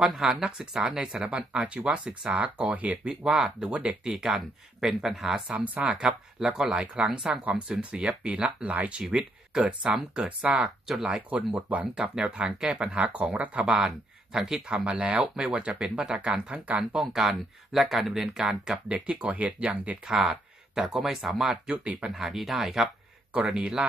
ปัญหานักศึกษาในสถาบันอาชีวศึกษาก่อเหตุวิวาทหรือว่าเด็กตีกัน เป็นปัญหาซ้ำซากครับ แล้วก็หลายครั้งสร้างความสูญเสียปีละหลายชีวิต เกิดซ้ำเกิดซากจนหลายคนหมดหวังกับแนวทางแก้ปัญหาของรัฐบาลทั้งที่ทำมาแล้วไม่ว่าจะเป็นมาตรการทั้งการป้องกัน และการดำเนินการกับเด็กที่ก่อเหตุอย่างเด็ดขาด แต่ก็ไม่สามารถยุติปัญหานี้ได้ครับ กรณีล่า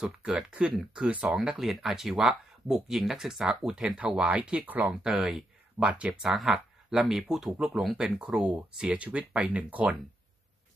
สุดเกิดขึ้นคือสองนักเรียนอาชีวะ บุกยิงนักศึกษาอุเทนถวายที่คลองเตย บาดเจ็บสาหัส และมีผู้ถูกลุกหลงเป็นครูเสียชีวิตไปหนึ่งคน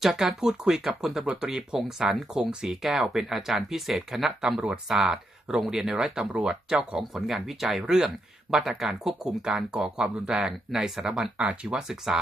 จากการพูดคุยกับพลตำรวจตรีพงศรคงศรีแก้ว เป็นอาจารย์พิเศษคณะตำรวจศาสตร์ โรงเรียนในร้อยตำรวจเจ้าของผลงานวิจัยเรื่องมาตรการควบคุมการก่อความรุนแรงในสถาบันอาชีวศึกษา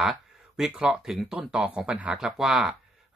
วิเคราะห์ถึงต้นตอของปัญหาครับว่า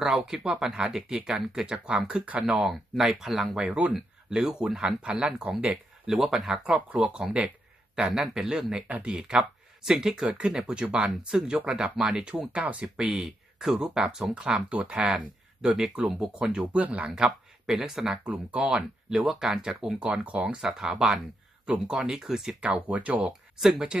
เราคิดว่าปัญหาเด็กตีกันเกิดจากความคึกขนอง ในพลังวัยรุ่น หรือหุนหันพันลั่นของเด็ก หรือว่าปัญหาครอบครัวของเด็ก แต่นั่นเป็นเรื่องในอดีตครับ สิ่งที่เกิดขึ้นในปัจจุบัน ซึ่งยกระดับมาในช่วง 90 ปี คือรูปแบบสงครามตัวแทน โดยมีกลุ่มบุคคลอยู่เบื้องหลังครับ เป็นลักษณะกลุ่มก้อน หรือว่าการจัดองค์กรของสถาบัน กลุ่มก้อนนี้คือสิทธิ์เก่าหัวโจก ซึ่งไม่ใช่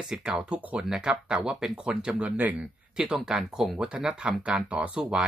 สิทธิ์เก่าทุกคนนะครับ แต่ว่าเป็นคนจำนวนหนึ่ง ที่ต้องการคงวัฒนธรรมการต่อสู้ไว้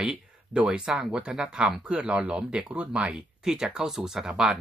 โดยสร้างวัฒนธรรมเพื่อหล่อหลอมเด็กรุ่นใหม่ ที่จะเข้าสู่สถาบัน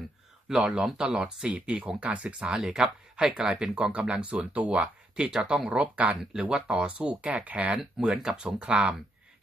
หล่อหลอมตลอด 4 ปีของการศึกษาเลยครับ ให้กลายเป็นกองกำลังส่วนตัว ที่จะต้องรบกันหรือว่าต่อสู้แก้แค้นเหมือนกับสงคราม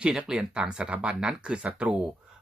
ที่นักเรียนต่างสถาบันนั้นคือศัตรู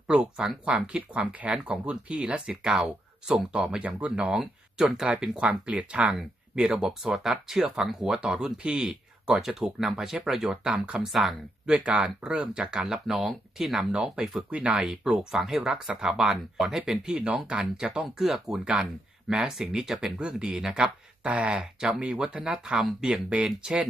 ปลูกฝังความคิดความแค้นของรุ่นพี่และศิษย์เก่า ส่งต่อมาอยังรุ่นน้อง จนกลายเป็นความเกลียดชังมีระบบโซตัสเชื่อฝังหัวต่อรุ่นพี่ ก่อนจะถูกนำไปใช้ประโยชน์ตามคำสั่ง ด้วยการเริ่มจากการรับน้องที่นำน้องไปฝึกวินัย ปลูกฝังให้รักสถาบันก่อนให้เป็นพี่น้องกันจะต้องเกื้อกูลกัน แม้สิ่งนี้จะเป็นเรื่องดีนะครับ แต่จะมีวัฒนธรรมเบี่ยงเบน เช่น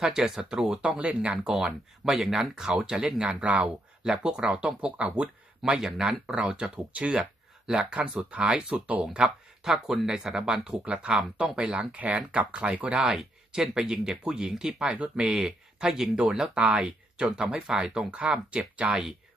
ถ้าเจอศัตรูต้องเล่นงานก่อนไม่อย่างนั้นเขาจะเล่นงานเรา และพวกเราต้องพกอาวุธ ไม่อย่างนั้นเราจะถูกเชือดและขั้นสุดท้ายสุดโต่งครับ ถ้าคนในสถาบันถูกกระทำต้องไปล้างแค้นกับใครก็ได้ เช่นไปยิงเด็กผู้หญิงที่ป้ายรถเมย์ถ้ายิงโดนแล้วตาย จนทำให้ฝ่ายตรงข้ามเจ็บใจ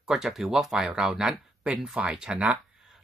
ก็จะถือว่าฝ่ายเรานั้นเป็นฝ่ายชนะ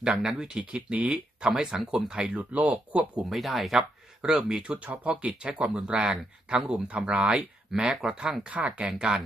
ดังนั้นวิธีคิดนี้ทำให้สังคมไทยหลุดโลกควบคุมไม่ได้ครับ เริ่มมีชุดเฉพาะกิจใช้ความรุนแรง ทั้งรุมทำร้าย แม้กระทั่งฆ่าแกงกัน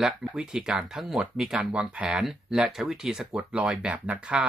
และวิธีการทั้งหมดมีการวางแผน และใช้วิธีสะกดลอยแบบนักฆ่า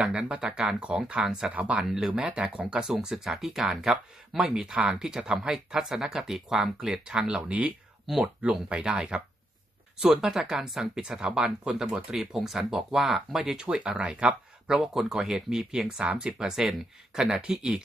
ดังนั้นมาตรการของทางสถาบัน หรือแม้แต่ของกระทรวงศึกษาธิการครับ ไม่มีทางที่จะทำให้ทัศนคติความเกลียดชังเหล่านี้ หมดลงไปได้ครับ ส่วนมาตรการสั่งปิดสถาบันพลตำรวจตรีพงศรบอกว่าไม่ได้ช่วยอะไรครับเพราะว่าคนก่อเหตุมีเพียง 30%ขณะที่อีก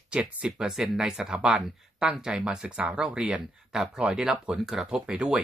70%ในสถาบันตั้งใจมาศึกษาเล่าเรียน แต่พลอยได้รับผลกระทบไปด้วย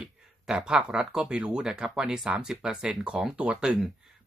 แต่ภาครัฐก็ไม่รู้นะครับว่าใน 30%ของตัวตึง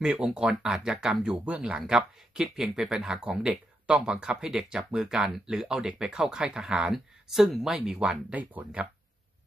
มีองค์กรอาชญากรรมอยู่เบื้องหลังครับ คิดเพียงเป็นปัญหาของเด็ก ต้องบังคับให้เด็กจับมือกัน หรือเอาเด็กไปเข้าค่ายทหาร ซึ่งไม่มีวันได้ผลครับ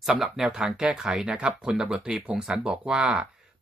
สำหรับแนวทางแก้ไขนะครับพลตำรวจตรีพงศรบอกว่า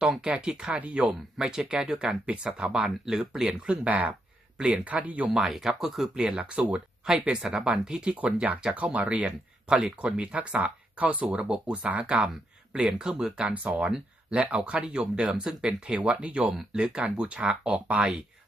ต้องแก้ที่ค่านิยม ไม่ใช่แก้ด้วยการปิดสถาบัน หรือเปลี่ยนเครื่องแบบ เปลี่ยนค่านิยมใหม่ครับก็คือเปลี่ยนหลักสูตร ให้เป็นสถาบันที่ที่คนอยากจะเข้ามาเรียน ผลิตคนมีทักษะเข้าสู่ระบบอุตสาหกรรม เปลี่ยนเครื่องมือการสอน และเอาค่านิยมเดิมซึ่งเป็นเทวนิยม หรือการบูชาออกไป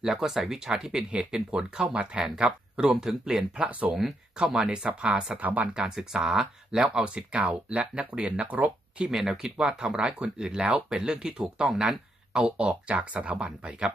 แล้วก็ใส่วิชาที่เป็นเหตุเป็นผลเข้ามาแทนครับ รวมถึงเปลี่ยนพระสงฆ์เข้ามาในสภาสถาบันการศึกษา แล้วเอาสิทธิ์เก่า และนักเรียนนักรบ ที่เมนวคิดว่าทำร้ายคนอื่นแล้วเป็นเรื่องที่ถูกต้องนั้น เอาออกจากสถาบันไปครับ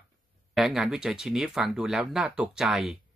แม้งานวิจัยชิ้นนี้ฟังดูแล้วน่าตกใจ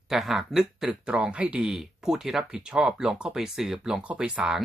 แต่หากนึกตรึกตรองให้ดี ผู้ที่รับผิดชอบลองเข้าไปสืบลองเข้าไปสาง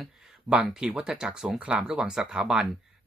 บางทีวัฏจักรสงครามระหว่างสถาบัน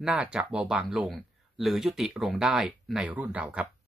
น่าจะเบาบางลง หรือยุติลงได้ในรุ่นเราครับ